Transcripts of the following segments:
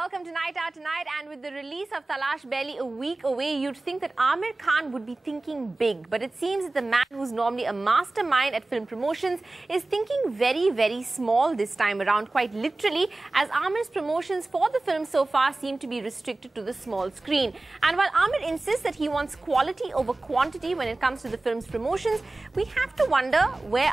welcome to Night Out Tonight. And with the release of Talaash barely a week away, you'd think that Aamir Khan would be thinking big. But it seems that the man who's normally a mastermind at film promotions is thinking very, very small this time around, quite literally, as Aamir's promotions for the film so far seem to be restricted to the small screen. And while Aamir insists that he wants quality over quantity when it comes to the film's promotions, we have to wonder where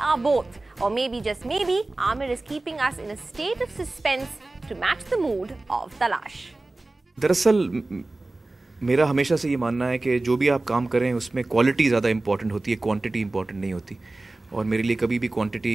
are both? Or maybe, just maybe, Aamir is keeping us in a state of suspense to match the mood of Talash. दरअसल मेरा हमेशा से ये मानना है कि जो भी आप काम करें उसमें क्वालिटी ज़्यादा इंपॉर्टेंट होती है क्वांटिटी इंपॉर्टेंट नहीं होती और मेरे लिए कभी भी क्वांटिटी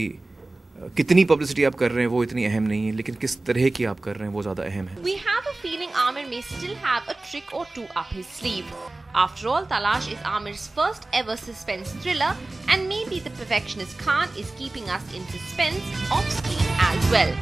कितनी पब्लिसिटी आप कर रहे हैं वो इतनी अहम नहीं है लेकिन किस तरह की आप कर रहे हैं वो ज़्यादा अहम है We have a feeling Amir may still have a trick or two up his sleeve. After all, Talash is Amir's first ever suspense thriller, and maybe the perfectionist Khan is keeping us in suspense off screen as well.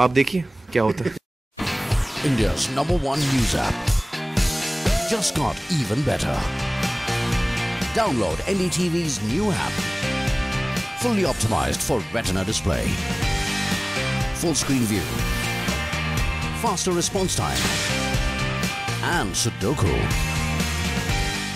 आप देखिए क्या होता है India's number one news app. Just got even better. Download NDTV's new app. Fully optimized for retina display. Full screen view. Faster response time. And Sudoku.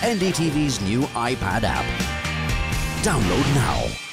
NDTV's new iPad app. Download now.